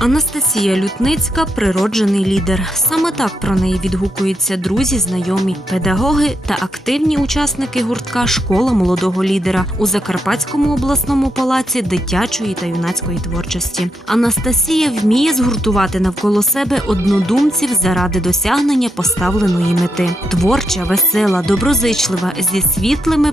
Анастасія Лютницька природжений лідер. Саме так про неї відгукуються друзі, знайомі, педагоги та активні учасники гуртка Школа молодого лідера у Закарпатському обласному палаці дитячої та юнацької творчості. Анастасія вміє згуртувати навколо себе однодумців заради досягнення поставленої мети. Творча, весела, доброзичлива зі світлими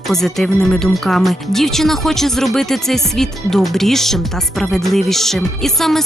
позитивними думками. Дівчина хоче зробити цей світ добрішим та справедливішим. І саме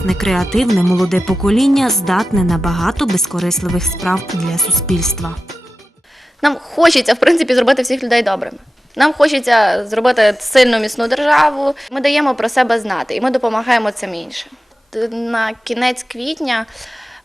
сучасне креативне молоде покоління здатне на багато безкорисливих справ для суспільства. Нам хочеться, в принципі, зробити всіх людей добрими. Нам хочеться зробити сильну міцну державу. Ми даємо про себе знати і ми допомагаємо цим іншим. На кінець квітня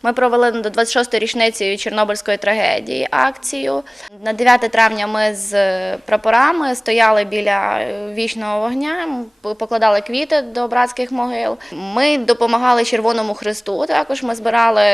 ми провели до 26-ї річниці Чорнобильської трагедії акцію. На 9 травня ми з прапорами стояли біля е, вічного вогня, покладали квіти до братських могил. Ми допомагали Червоному Христу. Також ми збирали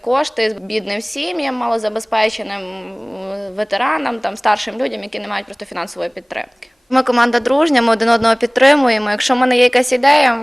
кошти бідним сім'ям, малозабезпеченим ветеранам, там старшим людям, які не мають просто фінансової підтримки. Ми команда дружня, ми один одного підтримуємо. Якщо в мене є якась ідея,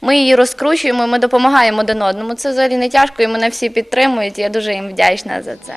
ми її розкручуємо, ми допомагаємо один одному. Це взагалі не тяжко, і мене всі підтримують. і Я дуже їм вдячна за це.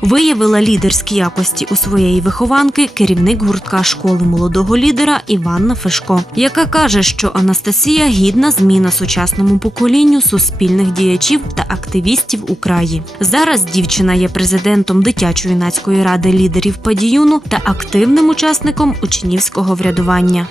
Виявила лідерські якості у своєї вихованки керівник гуртка школи молодого лідера Іванна Фешко, яка каже, що Анастасія гідна зміна сучасному поколінню суспільних діячів та активістів у краї. Зараз дівчина є президентом дитячо-юнацької ради лідерів Падіюну та активним учасником учнівського врядування.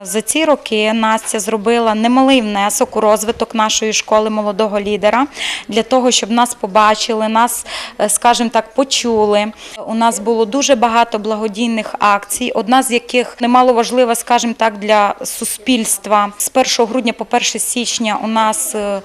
За ці роки Настя зробила немалий внесок у розвиток нашої школи молодого лідера для того, щоб нас побачили, нас, е, скажімо так, почули. У нас було дуже багато благодійних акцій, одна з яких немало важлива, скажімо так, для суспільства. З 1 грудня по 1 січня у нас е,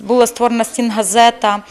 була створена стінгазета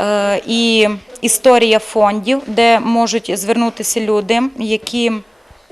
е, і історія фондів, де можуть звернутися люди, які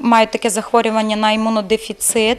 мають таке захворювання на імунодефіцит,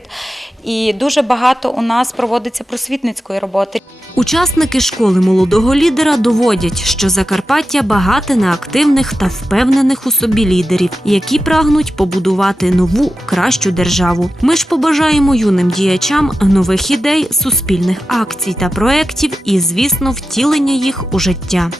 і дуже багато у нас проводиться просвітницької роботи. Учасники школи молодого лідера доводять, що Закарпаття багате на активних та впевнених у собі лідерів, які прагнуть побудувати нову кращу державу. Ми ж побажаємо юним діячам нових ідей, суспільних акцій та проєктів і, звісно, втілення їх у життя.